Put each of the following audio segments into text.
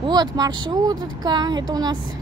Вот маршрутка. Это у нас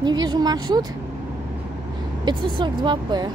не вижу маршрут. 542П.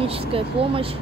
Техническая помощь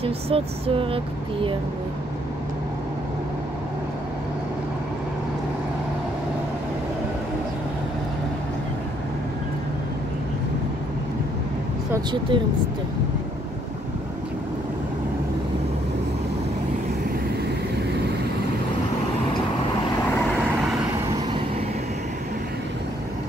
741. Сот четырнадцатый.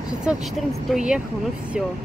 Шестьсот четырнадцатый уехал, ну все.